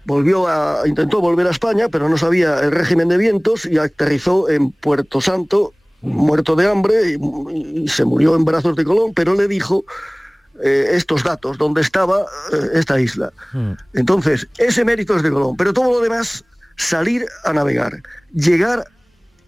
volvió a, intentó volver a España, pero no sabía el régimen de vientos y aterrizó en Puerto Santo, muerto de hambre, y, y se murió en brazos de Colón, pero le dijo eh, estos datos, dónde estaba eh, esta isla. Mm. Entonces, ese mérito es de Colón, pero todo lo demás, salir a navegar, llegar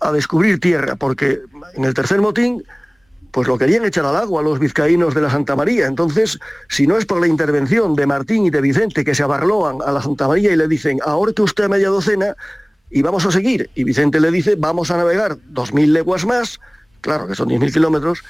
a descubrir tierra, porque en el tercer motín pues lo querían echar al agua los vizcaínos de la Santa María. Entonces, si no es por la intervención de Martín y de Vicente que se abarloan a la Santa María y le dicen, ahorque usted a media docena y vamos a seguir, y Vicente le dice, vamos a navegar dos mil leguas más, claro que son diez mil kilómetros,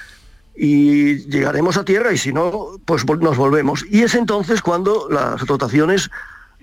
y llegaremos a tierra y si no, pues nos volvemos. Y es entonces cuando las dotaciones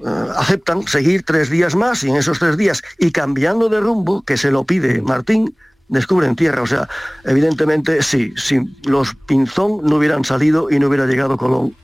uh, aceptan seguir tres días más y en esos tres días, y cambiando de rumbo, que se lo pide Martín, descubren tierra. O sea, evidentemente sí, si los Pinzón no hubieran salido y no hubiera llegado Colón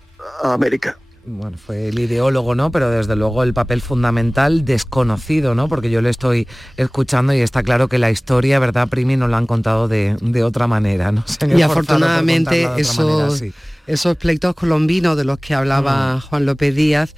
a América. Bueno, fue el ideólogo, ¿no? Pero desde luego el papel fundamental desconocido, ¿no? Porque yo le estoy escuchando y está claro que la historia, ¿verdad, Primi? Nos la han contado de, de otra manera, ¿no? y afortunadamente esos, manera, sí. Esos pleitos colombinos de los que hablaba mm. Juan López Díaz,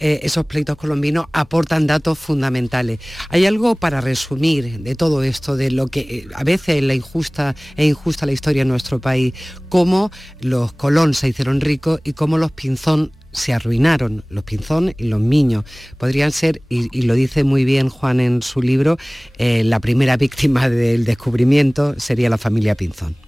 eh, esos pleitos colombinos aportan datos fundamentales. Hay algo para resumir de todo esto, de lo que eh, a veces la injusta e injusta la historia en nuestro país, cómo los Colón se hicieron ricos y cómo los Pinzón se arruinaron, los Pinzón y los Miños. Podrían ser, y, y lo dice muy bien Juan en su libro, eh, la primera víctima del descubrimiento sería la familia Pinzón.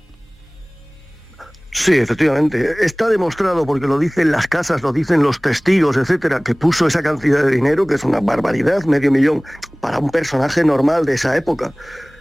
Sí, efectivamente. Está demostrado, porque lo dicen las casas, lo dicen los testigos, etcétera, que puso esa cantidad de dinero, que es una barbaridad, medio millón, para un personaje normal de esa época.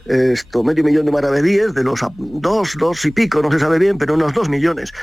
Esto, medio millón de maravedíes, de los dos, dos y pico, no se sabe bien, pero unos dos millones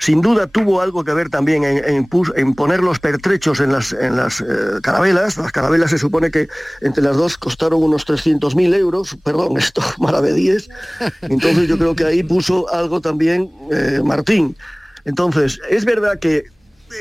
sin duda tuvo algo que ver también en, poner los pertrechos en las, en las eh, carabelas. Las carabelas se supone que entre las dos costaron unos 300.000 euros, perdón, esto, maravedíes. Entonces yo creo que ahí puso algo también eh, Martín. Entonces, es verdad que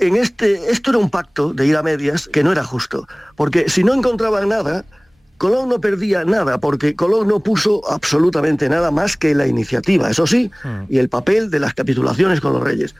en este, esto era un pacto de ir a medias que no era justo, porque si no encontraban nada, Colón no perdía nada, porque Colón no puso absolutamente nada más que la iniciativa, eso sí, y el papel de las capitulaciones con los reyes.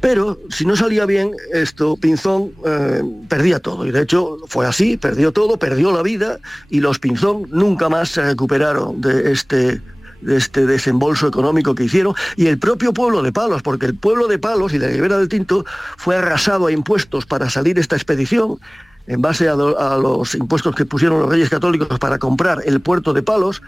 Pero si no salía bien, esto, Pinzón eh, perdía todo. Y de hecho fue así, perdió todo, perdió la vida, y los Pinzón nunca más se recuperaron de este, de este desembolso económico que hicieron, y el propio pueblo de Palos, porque el pueblo de Palos y la Ribera del Tinto fue arrasado a impuestos para salir esta expedición, en base a, do, a, los impuestos que pusieron los reyes católicos para comprar el puerto de Palos,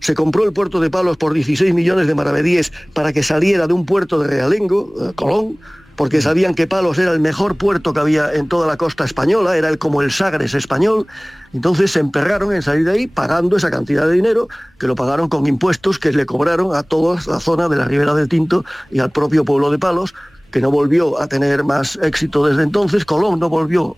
se compró el puerto de Palos por 16 millones de maravedíes para que saliera de un puerto de Realengo, eh, Colón, porque sabían que Palos era el mejor puerto que había en toda la costa española, era el, como el Sagres español, entonces se emperraron en salir de ahí pagando esa cantidad de dinero, que lo pagaron con impuestos que le cobraron a toda la zona de la Ribera del Tinto y al propio pueblo de Palos, que no volvió a tener más éxito desde entonces, Colón no volvió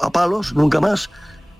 a Palos nunca más,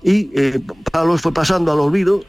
y eh, Palos fue pasando al olvido,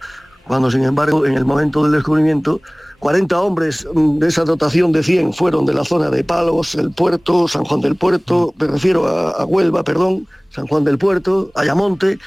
cuando sin embargo en el momento del descubrimiento 40 hombres mm, de esa dotación de 100 fueron de la zona de Palos, el Puerto, San Juan del Puerto, me refiero a, a Huelva, perdón, San Juan del Puerto, Ayamonte.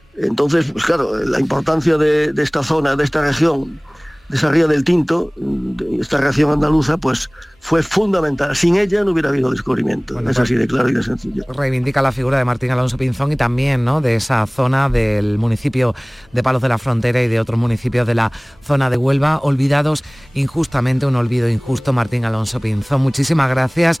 Entonces, pues claro, la importancia de, de esta zona, de esta región, de esa ría del Tinto, de esta región andaluza, pues fue fundamental. Sin ella no hubiera habido descubrimiento. es así de claro y de sencillo. reivindica la figura de Martín Alonso Pinzón y también ¿no? de esa zona del municipio de Palos de la Frontera y de otros municipios de la zona de Huelva, olvidados injustamente, un olvido injusto, Martín Alonso Pinzón. Muchísimas gracias.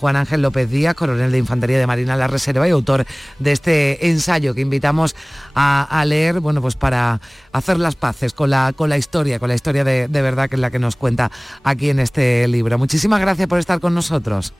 Juan Ángel López Díaz, coronel de Infantería de Marina la Reserva y autor de este ensayo que invitamos a, a leer, bueno, pues para hacer las paces con la, con la historia, con la historia de, de verdad que es la que nos cuenta aquí en este libro. Muchísimas gracias por estar con nosotros.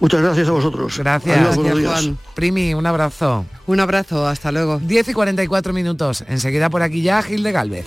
Muchas gracias a vosotros. Gracias. Adiós, días. Juan. Primi, un abrazo. Un abrazo, hasta luego. 10 y 44 minutos. Enseguida por aquí ya Gil de Galvez.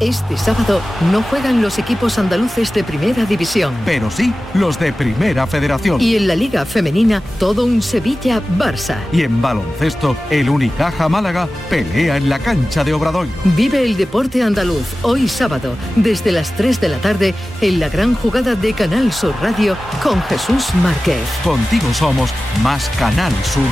Este sábado no juegan los equipos andaluces de primera división. Pero sí, los de Primera Federación. Y en la Liga Femenina, todo un Sevilla-Barça. Y en baloncesto, el Unicaja Málaga pelea en la cancha de Obradoiro. Vive el deporte andaluz hoy sábado, desde las 3 de la tarde, en la gran jugada de Canal Sur Radio con Jesús Márquez. Contigo somos más Canal Sur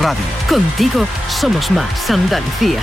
Radio. Contigo somos más Andalucía.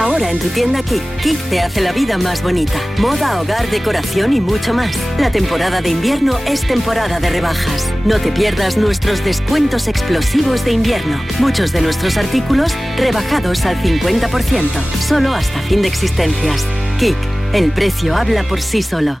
Ahora en tu tienda Kik, Kik te hace la vida más bonita. Moda, hogar, decoración y mucho más. La temporada de invierno es temporada de rebajas. No te pierdas nuestros descuentos explosivos de invierno. Muchos de nuestros artículos rebajados al 50%, solo hasta fin de existencias. Kik, el precio habla por sí solo.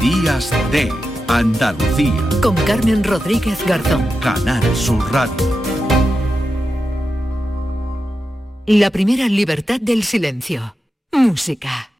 Días de Andalucía. Con Carmen Rodríguez Garzón. Canal Sur Radio. La primera libertad del silencio. Música.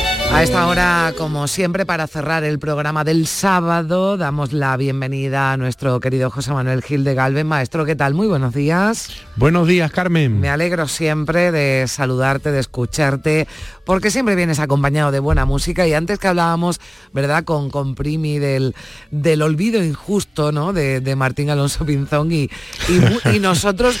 A esta hora, como siempre, para cerrar el programa del sábado, damos la bienvenida a nuestro querido José Manuel Gil de Galvez. Maestro, ¿qué tal? Muy buenos días. Buenos días, Carmen. Me alegro siempre de saludarte, de escucharte, porque siempre vienes acompañado de buena música y antes que hablábamos, ¿verdad?, con, con Primi del, del olvido injusto, ¿no?, de, de Martín Alonso Pinzón y, y, y nosotros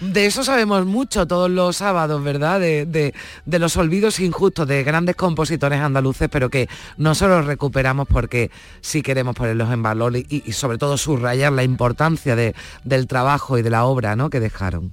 de eso sabemos mucho todos los sábados, ¿verdad? De, de, los olvidos injustos de grandes compositores andaluces, pero que no solo recuperamos porque sí queremos ponerlos en valor y, y sobre todo subrayar la importancia de, del trabajo y de la obra ¿no? que dejaron.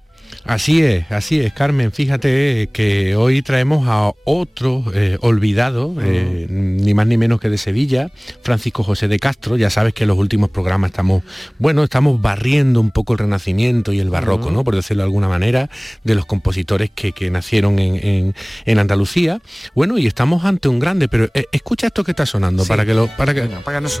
Así es, así es, Carmen. Fíjate que hoy traemos a otro eh, olvidado, uh -huh. eh, ni más ni menos que de Sevilla, Francisco José de Castro. Ya sabes que en los últimos programas estamos, bueno, estamos barriendo un poco el Renacimiento y el Barroco, uh -huh. ¿no? Por decirlo de alguna manera, de los compositores que, que nacieron en, en, en, Andalucía. Bueno, y estamos ante un grande, pero eh, escucha esto que está sonando sí. para que lo, para que, bueno, para que nos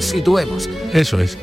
situemos. Eso es.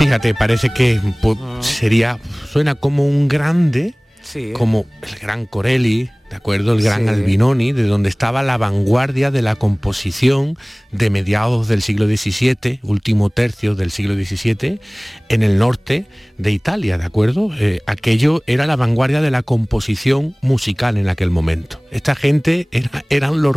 Fíjate, parece que pues, sería, suena como un grande, sí. como el gran Corelli, ¿de acuerdo? El gran sí. Albinoni, de donde estaba la vanguardia de la composición de mediados del siglo XVII, último tercio del siglo XVII, en el norte de Italia, ¿de acuerdo? Eh, aquello era la vanguardia de la composición musical en aquel momento. Esta gente era, eran los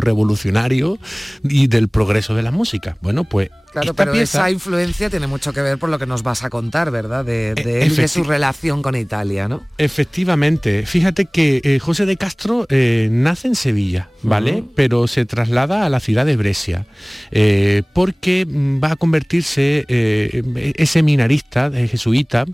revolucionarios y del progreso de la música. Bueno, pues Claro, pero pieza... esa influencia tiene mucho que ver por lo que nos vas a contar, ¿verdad? De, de él de su relación con Italia, ¿no? Efectivamente. Fíjate que eh, José de Castro eh, nace en Sevilla, ¿vale? Uh -huh. Pero se traslada a la ciudad de Brescia, eh, porque va a convertirse, es seminarista, es jesuita,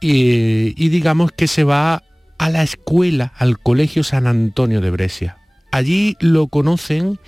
y, y digamos que se va a la escuela, al Colegio San Antonio de Brescia. Allí lo conocen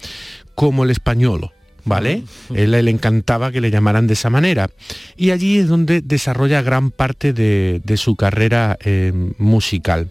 como el españolo. ¿Vale? Él le encantaba que le llamaran de esa manera. Y allí es donde desarrolla gran parte de, de su carrera eh, musical.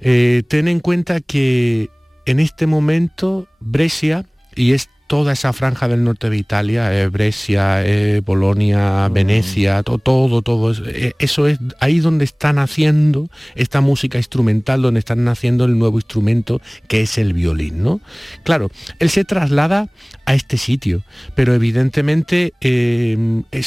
Eh, ten en cuenta que en este momento Brescia, y es toda esa franja del norte de Italia, eh, Brescia, eh, Bolonia, mm. Venecia, to, todo, todo eso, eh, eso es ahí donde están haciendo esta música instrumental, donde están naciendo el nuevo instrumento que es el violín, ¿no? Claro, él se traslada a este sitio, pero evidentemente es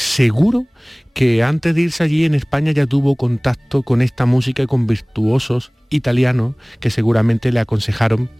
seguro que antes de irse allí en España ya tuvo contacto con esta música y con virtuosos italianos que seguramente le aconsejaron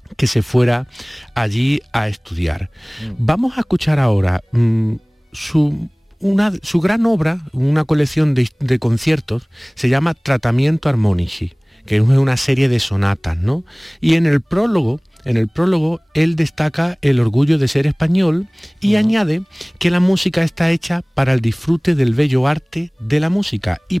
que se fuera allí a estudiar. Mm. Vamos a escuchar ahora mmm, su, una, su gran obra, una colección de, de, conciertos, se llama Tratamiento Armonici, que es una serie de sonatas, ¿no? Y en el prólogo, en el prólogo, él destaca el orgullo de ser español y uh -huh. añade que la música está hecha para el disfrute del bello arte de la música y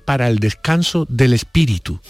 para el descanso del espíritu.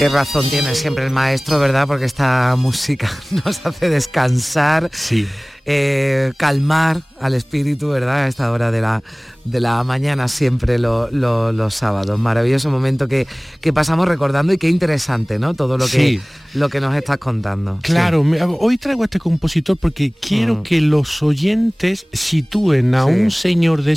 Qué razón tiene siempre el maestro, ¿verdad? Porque esta música nos hace descansar, sí. eh, calmar al espíritu, ¿verdad? A esta hora de la, de la mañana, siempre lo, lo, los sábados. Maravilloso momento que, que, pasamos recordando y qué interesante, ¿no? Todo lo que, sí. lo que nos estás contando. Claro, sí. hoy traigo a este compositor porque quiero mm. que los oyentes sitúen a un señor de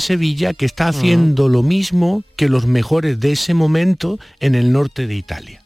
Sevilla que está haciendo mm. lo mismo que los mejores de ese momento en el norte de Italia.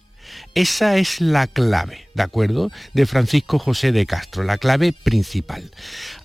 Esa es la clave, ¿de acuerdo? De Francisco José de Castro, la clave principal.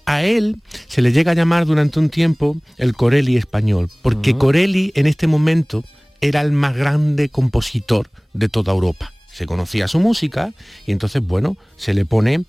A él se le llega a llamar durante un tiempo el Corelli español, porque uh -huh. Corelli en este momento era el más grande compositor de toda Europa. Se conocía su música y entonces, bueno, se le pone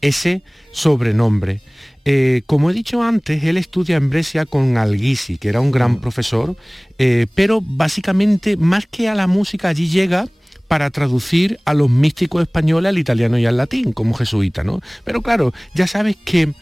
ese sobrenombre. Eh, como he dicho antes, él estudia en Brescia con Alghisi, que era un gran -huh. profesor, eh, pero básicamente más que a la música allí llega para traducir a los místicos españoles al italiano y al latín, como jesuita, ¿no? Pero claro, ya sabes que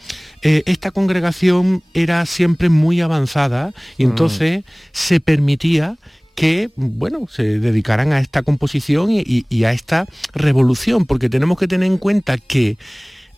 eh, esta congregación era siempre muy avanzada y entonces mm. se permitía que, bueno, se dedicaran a esta composición y, y- y a esta revolución, porque tenemos que tener en cuenta que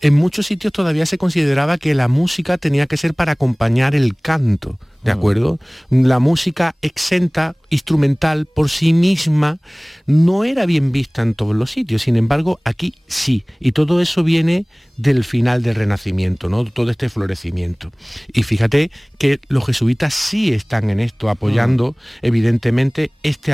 en muchos sitios todavía se consideraba que la música tenía que ser para acompañar el canto, ¿de acuerdo? La música exenta, instrumental, por sí misma, no era bien vista en todos los sitios, sin embargo, aquí sí, y todo eso viene del final del Renacimiento, ¿no? Todo este florecimiento. Y fíjate que los jesuitas sí están en esto, apoyando, evidentemente, este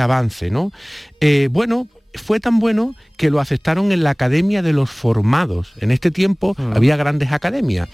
avance, ¿no? Eh, bueno, fue tan bueno que lo aceptaron en la Academia de los Formados. En este tiempo había grandes academias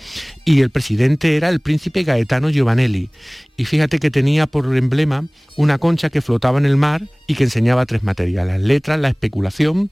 y el presidente era el príncipe Gaetano Giovanelli. Y fíjate que tenía por emblema una concha que flotaba en el mar y que enseñaba tres materias, las letras, la especulación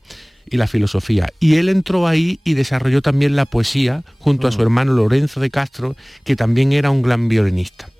y la filosofía. Y él entró ahí y desarrolló también la poesía junto a su hermano Lorenzo de Castro, que también era un gran violinista.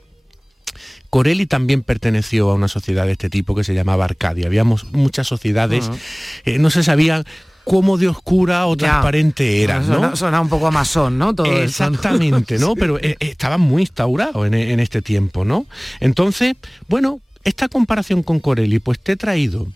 Corelli también perteneció a una sociedad de este tipo que se llamaba Arcadia. Habíamos muchas sociedades, eh, no se sabía cómo de oscura o transparente era, ¿no? suena un poco a masón, ¿no? Todo esto, ¿no? Exactamente, ¿no? Sí. Pero eh, estaba muy instaurado en, en este tiempo, ¿no? Entonces, bueno, esta comparación con Corelli, pues te he traído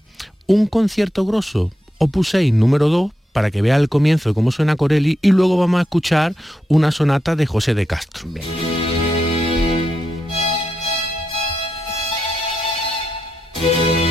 un concierto grosso, Opus 6, número 2, para que vea el comienzo de cómo suena Corelli, y luego vamos a escuchar una sonata de José de Castro. России.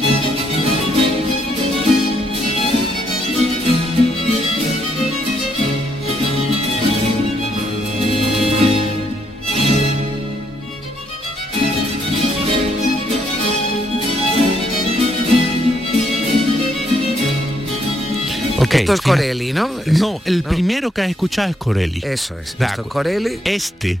Esto es fíjate. Corelli, ¿no? No, el primero que has escuchado es Corelli. Eso es. Esto es Corelli. Este.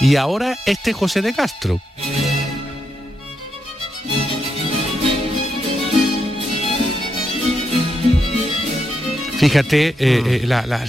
Y ahora este José de Castro. Fíjate eh, eh, la, la-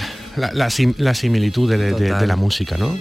la- sim- la similitud de, de- la música, ¿no?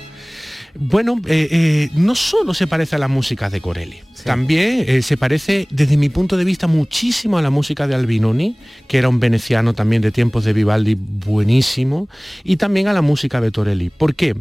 Bueno, eh, no solo se parece a la música de Corelli, también eh, se parece, desde mi punto de vista, muchísimo a la música de Albinoni, que era un veneciano también de tiempos de Vivaldi buenísimo, y también a la música de Torelli. ¿Por qué?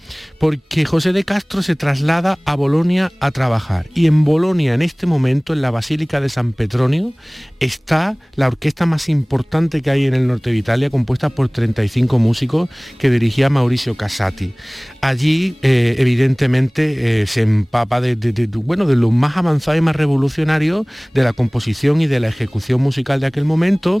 Porque José de Castro se traslada a Bolonia a trabajar, y en Bolonia, en este momento, en la Basílica de San Petronio, está la orquesta más importante que hay en el norte de Italia, compuesta por 35 músicos que dirigía Mauricio Casati. Allí, eh, evidentemente, eh, se empapa de, de- de- bueno, de lo más avanzado y más revolucionario de la composición y de la ejecución musical de aquel momento,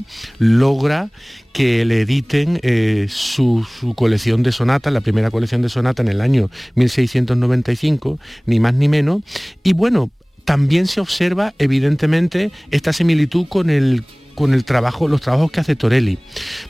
logra que le editen eh, su, su colección de sonatas, la primera colección de sonatas en el año 1695, ni más ni menos, y bueno, también se observa evidentemente esta similitud con el con el trabajo, los trabajos que hace Torelli.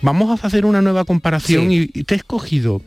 Vamos a hacer una nueva comparación y, y te he escogido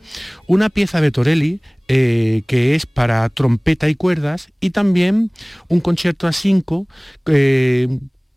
una pieza de Torelli eh, que es para trompeta y cuerdas y también un concierto a cinco eh,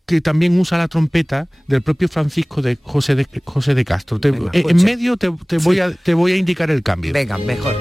que también usa la trompeta del propio Francisco de José de, José de Castro. Te- Venga, eh, en medio te, te voy a, te voy a indicar el cambio. Venga, mejor.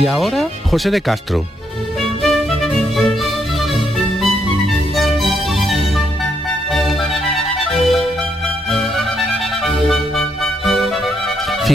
Y ahora José de Castro.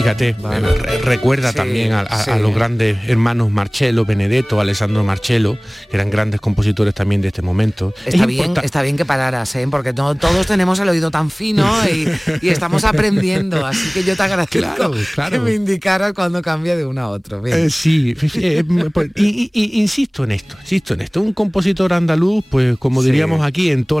Fíjate, eh, re- recuerda Sí, también a, a- a sí. los grandes hermanos Marcello, Benedetto, Alessandro Marcello, que eran grandes compositores también de este momento. Es Está bien, está bien que pararas, ¿eh? porque no, todos tenemos el oído tan fino y, y estamos aprendiendo, así que yo te agradezco Claro, claro. que me indicaras cuando cambia de uno a otro. Eh, sí, eh, pues, y- insisto en esto, insisto en esto. Un compositor andaluz, pues como Sí. diríamos aquí, en toda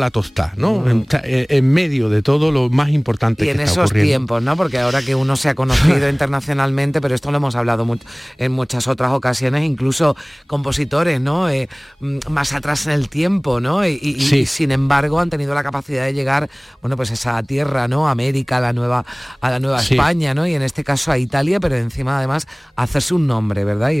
la tostada, ¿no? En, ta- eh, en medio de todo lo más importante y que en está esos ocurriendo. tiempos, ¿no? Porque ahora que uno se ha conocido internacionalmente, pero esto lo hemos hablado mu- en muchas otras ocasiones, incluso compositores, ¿no? Eh, mm, más atrás en el tiempo, ¿no? Y, y- y Sí. sin embargo han tenido la capacidad de llegar, bueno, pues a esa tierra, ¿no? América, a la nueva, a la nueva Sí. España, ¿no? Y en este caso a Italia, pero encima además hacerse un nombre, ¿verdad? Y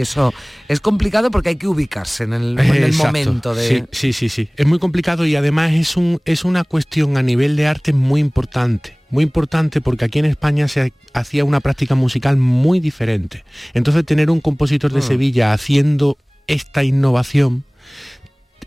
eso es complicado porque hay que ubicarse en el, en el momento de. Sí, sí, sí, sí. Es muy complicado y además es, un, es una cuestión a nivel de arte muy importante, muy importante porque aquí en España se hacía una práctica musical muy diferente. Entonces tener un compositor de Mm. Sevilla haciendo esta innovación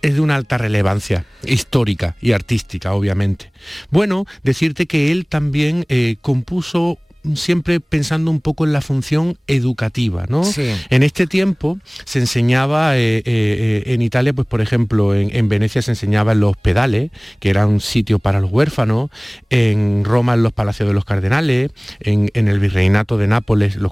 es de una alta relevancia histórica y artística, obviamente. Bueno, decirte que él también eh, compuso siempre pensando un poco en la función educativa, ¿no? Sí. En este tiempo se enseñaba eh, eh, eh, en Italia, pues por ejemplo, en, en Venecia se enseñaba en los pedales, que era un sitio para los huérfanos, en Roma en los palacios de los cardenales, en, en el virreinato de Nápoles los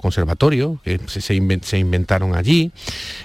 conservatorios, que se, se inven- se inventaron allí.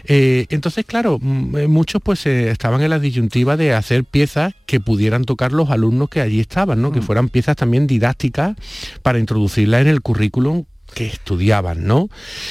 Eh, entonces, claro, mm, muchos pues estaban en la disyuntiva de hacer piezas que pudieran tocar los alumnos que allí estaban, ¿no? Que fueran piezas también didácticas para introducirlas en el currículum que estudiaban, ¿no?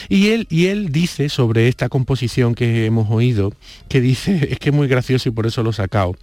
Y él, y él dice sobre esta composición que hemos oído, que dice, es que es muy gracioso y por eso lo he sacado,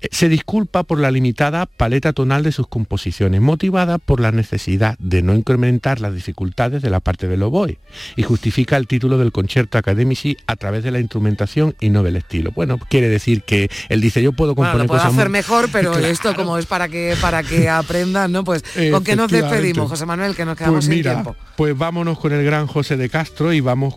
eh, se disculpa por la limitada paleta tonal de sus composiciones, motivada por la necesidad de no incrementar las dificultades de la parte del oboe, y justifica el título del concierto academici a través de la instrumentación y no del estilo. Bueno, quiere decir que él dice, yo puedo Bueno, componer lo puedo cosas hacer muy- mejor, pero Claro. esto como es para que para que aprendan, ¿no? Pues con qué nos despedimos, José Manuel, que nos quedamos Pues sin tiempo. pues vámonos con el gran José de Castro y vamos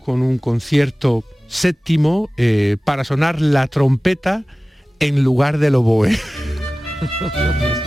con un concierto séptimo eh, para sonar la trompeta en lugar del oboe.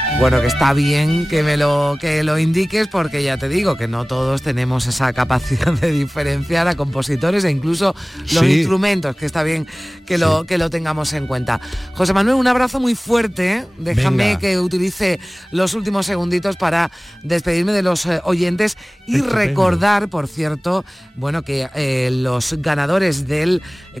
Bueno, que está bien que me lo que lo indiques porque ya te digo que no todos tenemos esa capacidad de diferenciar a compositores e incluso los Sí. instrumentos, que está bien que lo que lo tengamos en cuenta. José Manuel, un abrazo muy fuerte. Déjame Venga. que utilice los últimos segunditos para despedirme de los eh, oyentes y Estupendo. recordar, por cierto, bueno, que eh, los ganadores del eh,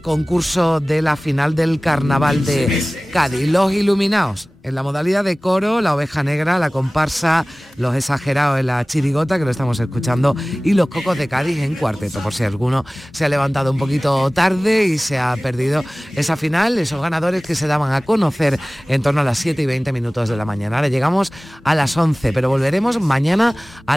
concurso de la final del Carnaval de Cádiz, los iluminados en la modalidad de coro, la oveja negra, la comparsa, los exagerados en la chirigota, que lo estamos escuchando, y los cocos de Cádiz en cuarteto, por si alguno se ha levantado un poquito tarde y se ha perdido esa final, esos ganadores que se daban a conocer en torno a las 7 y 20 minutos de la mañana. Ahora llegamos a las 11, pero volveremos mañana a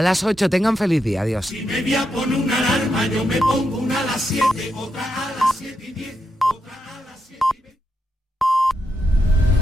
las 8. Tengan feliz día. Adiós. Me voy a poner una alarma, yo me pongo una a las 7, otra a